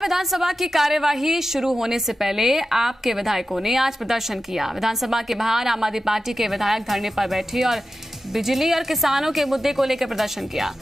विधानसभा की कार्यवाही शुरू होने से पहले आपके विधायकों ने आज प्रदर्शन किया विधानसभा के बाहर आम आदमी पार्टी के विधायक धरने पर बैठे और बिजली और किसानों के मुद्दे को लेकर प्रदर्शन किया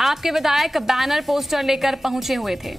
आपके विधायक बैनर पोस्टर लेकर पहुंचे हुए थे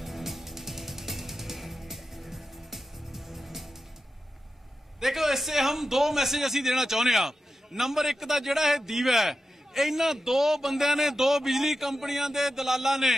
ਦੇਖੋ ਇਸੇ ਹਮ ਦੋ ਮੈਸੇਜ ਅਸੀਂ ਦੇਣਾ ਚਾਹੁੰਦੇ ਆ ਨੰਬਰ 1 ਦਾ ਜਿਹੜਾ ਇਹ ਦੀਵਾ ਹੈ ਇਹਨਾਂ ਦੋ ਬੰਦਿਆਂ ਨੇ ਦੋ ਬਿਜਲੀ ਕੰਪਨੀਆਂ ਦੇ ਦਲਾਲਾਂ ਨੇ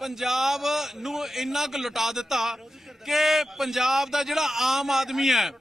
ਪੰਜਾਬ ਨੂੰ ਇੰਨਾ ਕੁ ਲੁਟਾ ਦਿੱਤਾ ਕਿ ਪੰਜਾਬ ਦਾ ਜਿਹੜਾ ਆਮ ਆਦਮੀ ਹੈ,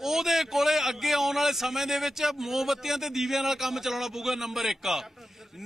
ਉਹਦੇ ਕੋਲੇ ਅੱਗੇ ਆਉਣ ਵਾਲੇ ਸਮੇਂ ਦੇ ਵਿੱਚ ਮੋਮਬੱਤੀਆਂ ਤੇ ਦੀਵਿਆਂ ਨਾਲ ਕੰਮ ਚਲਾਉਣਾ ਪਊਗਾ, ਨੰਬਰ 1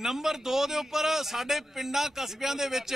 ਨੰਬਰ 2 ਦੇ ਉੱਪਰ ਸਾਡੇ ਪਿੰਡਾਂ ਕਸਬਿਆਂ ਦੇ ਵਿੱਚ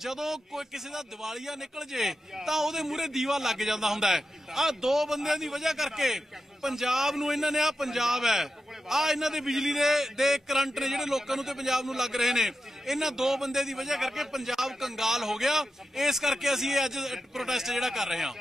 ਜਦੋਂ ਕੋਈ ਕਿਸੇ ਦਾ ਦੀਵਾਲੀਆ ਨਿਕਲ ਜੇ, ਤਾਂ ਉਹਦੇ ਮੂਹਰੇ ਦੀਵਾ ਲੱਗ ਜਾਂਦਾ ਹੁੰਦਾ ਹੈ। ਆ ਦੋ ਬੰਦਿਆਂ ਦੀ ਵਜ੍ਹਾ ਕਰਕੇ ਪੰਜਾਬ ਨੂੰ ਇਹਨਾਂ ਨੇ ਆ ਪੰਜਾਬ ਹੈ। ਆ ਇਹਨਾਂ ਦੇ ਬਿਜਲੀ ਦੇ ਦੇ ਕਰੰਟ ਨੇ ਜਿਹੜੇ ਲੋਕਾਂ ਨੂੰ ਤੇ ਪੰਜਾਬ ਨੂੰ ਲੱਗ ਰਹੇ ਨੇ। ਇਹਨਾਂ ਦੋ ਬੰਦੇ ਦੀ ਵਜ੍ਹਾ ਕਰਕੇ ਪੰਜਾਬ ਕੰਗਾਲ ਹੋ ਗਿਆ। ਇਸ ਕਰਕੇ ਅਸੀਂ ਇਹ ਅੱਜ ਪ੍ਰੋਟੈਸਟ ਜਿਹੜਾ ਕਰ ਰਹੇ ਹਾਂ।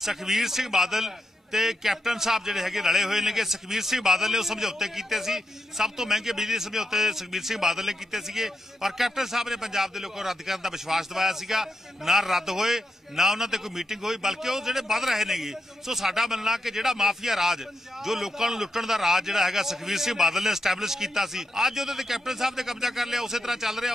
ਸੁਖਵੀਰ ਸਿੰਘ ਬਾਦਲ ਤੇ ਕੈਪਟਨ ਸਾਹਿਬ ਜਿਹੜੇ ਹੈਗੇ ਰਲੇ ਹੋਏ ਨੇਗੇ, ਸੁਖਬੀਰ ਸਿੰਘ ਬਾਦਲ ਨੇ ਉਹ ਸਮਝੌਤੇ ਕੀਤੇ ਸੀ। ਸਭ ਤੋਂ ਮਹਿੰਗੇ ਬਿਜਲੀ ਸਮਝੌਤੇ ਸੁਖਵੀਰ ਸਿੰਘ ਬਾਦਲ ਨੇ ਕੀਤੇ ਸੀਗੇ। ਔਰ ਕੈਪਟਨ ਸਾਹਿਬ ਨੇ ਪੰਜਾਬ ਦੇ ਲੋਕਾਂ ਨੂੰ ਰੱਦ ਕਰਨ ਦਾ ਵਿਸ਼ਵਾਸ ਦਿਵਾਇਆ ਸੀਗਾ। ਨਾ ਰੱਦ ਹੋਏ, ਨਾ ਉਹਨਾਂ ਤੇ ਕੋਈ ਮੀਟਿੰਗ ਹੋਈ, ਬਲਕਿ ਉਹ ਜਿਹੜੇ ਵੱਧ ਰਹੇ ਨੇਗੇ। ਸੋ ਸਾਡਾ ਮੰਨਣਾ ਕਿ ਜਿਹੜਾ ਮਾਫੀਆ ਰਾਜ, ਜੋ ਲੋਕਾਂ ਨੂੰ ਲੁੱਟਣ ਦਾ ਰਾਜ ਜਿਹੜਾ ਹੈਗਾ, ਸੁਖਬੀਰ ਸਿੰਘ ਬਾਦਲ ਨੇ ਐਸਟੈਬਲਿਸ਼ ਕੀਤਾ ਸੀ। ਅੱਜ ਉਹਦੇ ਤੇ ਕੈਪਟਨ ਸਾਹਿਬ ਨੇ ਕਬਜ਼ਾ ਕਰ ਲਿਆ, ਉਸੇ ਤਰ੍ਹਾਂ ਚੱਲ ਰਿਹਾ,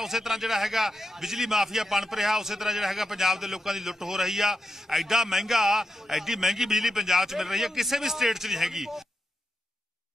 ਉਸੇ ਤਰ੍ਹਾਂ ਜਿਹੜਾ ਹੈਗਾ ਬਿਜਲੀ ਮਾਫੀਆ ਪਣਪ ਰਿਹਾ, ਉਸੇ ਤਰ੍ਹਾਂ ਜਿਹੜਾ ਹੈਗਾ ਪੰਜਾਬ ਦੇ ਲੋਕਾਂ ਦੀ ਲੁੱਟ ਹੋ ਰਹੀ ਆ। ਐਡਾ ਮਹਿੰਗਾ, ਐਡੀ ਮਹਿੰਗੀ ਬਿਜਲੀ ਪੰਜਾਬ 'ਚ ਮਿਲ ਰਹੀ ਹੈ, ਕਿਸੇ ਵੀ ਸਟੇਟ 'ਚ ਨਹੀਂ ਹੈਗੀ।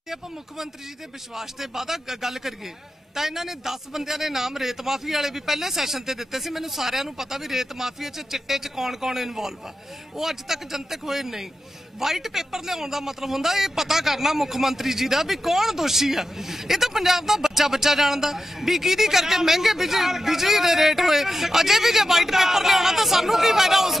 ਜੇ ਆਪਾਂ ਮੁੱਖ ਮੰਤਰੀ ਜੀ ਦੇ ਵਿਸ਼ਵਾਸ ਤੇ ਵਾਦਾ ਗੱਲ ਕਰੀਏ, ਤਾਂ ਇਹਨਾਂ ਨੇ 10 ਬੰਦਿਆਂ ਦੇ ਨਾਮ ਰੇਤ ਮਾਫੀ ਵਾਲੇ ਵੀ ਪਹਿਲੇ ਸੈਸ਼ਨ ਤੇ ਦਿੱਤੇ ਸੀ। ਮੈਨੂੰ ਸਾਰਿਆਂ ਨੂੰ ਪਤਾ ਵੀ ਰੇਤ ਮਾਫੀਆ 'ਚ ਚਿੱਟੇ 'ਚ ਕੌਣ-ਕੌਣ ਇਨਵੋਲਵ ਆ। ਉਹ ਅੱਜ ਤੱਕ ਜਨਤਕ ਹੋਏ ਨਹੀਂ। ਵਾਈਟ ਪੇਪਰ ਲਿਆਉਣ ਦਾ ਮਤਲਬ ਹੁੰਦਾ, ਇਹ ਪਤਾ ਕਰਨਾ ਮੁੱਖ ਮੰਤਰੀ ਜੀ ਦਾ ਵੀ ਕੌਣ ਦੋਸ਼ੀ ਆ। ਇਹ ਤਾਂ ਪੰਜਾਬ ਦਾ ਬੱਚਾ ਬੱਚਾ ਜਾਣਦਾ। ਵੀ ਕਿਹਦੀ ਕਰਕੇ ਮਹਿੰਗੇ ਬਿਜਲੀ ਦੇ ਰੇਟ ਹੋਏ। ਅਜੇ ਵੀ ਜੇ ਵਾਈਟ ਪੇਪਰ ਲਿਆਉਣਾ ਤਾਂ ਸਾਨੂੰ ਕੀ ਫਾਇਦਾ ਉਸ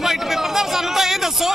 ਵਾਈਟ ਪੇਪਰ ਦਾ? ਸਾਨੂੰ ਤਾਂ ਇਹ ਦੱਸੋ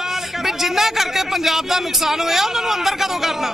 ਜਿੰਨਾ ਕਰਕੇ ਪੰਜਾਬ ਦਾ ਨੁਕਸਾਨ ਹੋਇਆ ਉਹਨਾਂ ਨੂੰ ਅੰਦਰ ਕਦੋਂ ਕਰਨਾ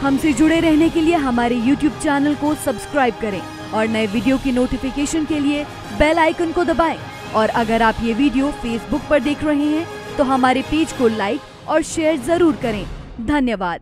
हमसे जुड़े रहने के लिए हमारे YouTube चैनल को सब्सक्राइब करें और नए वीडियो की नोटिफिकेशन के लिए बेल आइकन को दबाएं और अगर आप ये वीडियो Facebook पर देख रहे हैं तो हमारे पेज को लाइक और शेयर जरूर करें धन्यवाद